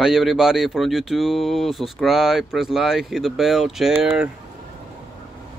Hi everybody from YouTube, subscribe, press like, hit the bell, share.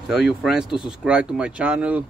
Tell your friends to subscribe to my channel.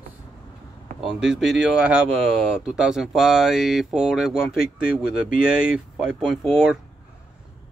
On this video I have a 2005 Ford F-150 with a V8 5.4.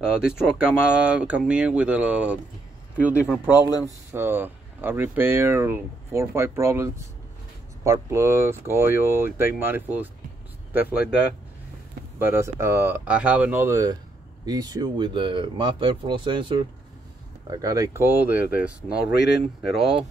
Uh, this truck come out, come in with a few different problems. Uh, I repair four or five problems. Spark plugs, coil, tank manifolds, stuff like that. But uh, I have another issue with the MAF airflow sensor. I got a call that there's no reading at all.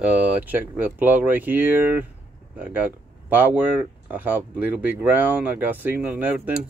Uh, check the plug right here. I got power. I have a little bit ground. I got signal and everything.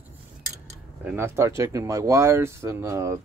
And I start checking my wires and uh,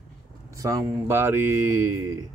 somebody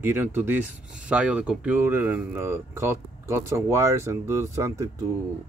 get into this side of the computer and uh, cut cut some wires and do something to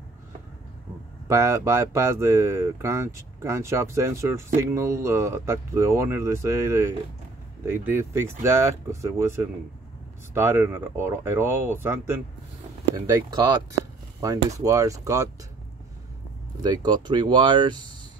bypass the crankshaft sensor signal. Uh, talk to the owner. They say they they did fix that because it wasn't started at, or, at all or something. And they cut. Find these wires cut. They cut three wires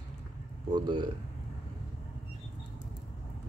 for the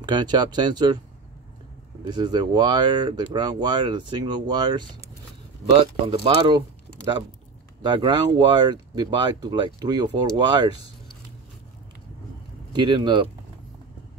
crankshaft sensor. This is the wire, the ground wire, the signal wires. But on the bottom, that that ground wire divide to like three or four wires getting the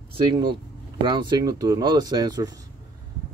signal ground signal to another sensors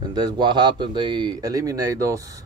and that's what happened. They eliminate those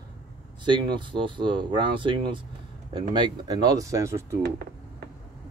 signals those uh, ground signals and make another sensors to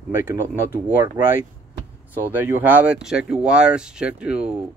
make it not, not to work right. So there you have it. Check your wires check your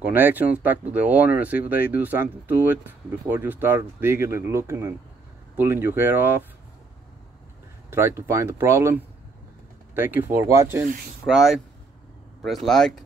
connections talk to the owner and see if they do something to it before you start digging and looking and pulling your hair off try to find the problem. Thank you for watching subscribe press like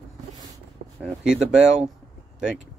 and hit the bell. Thank you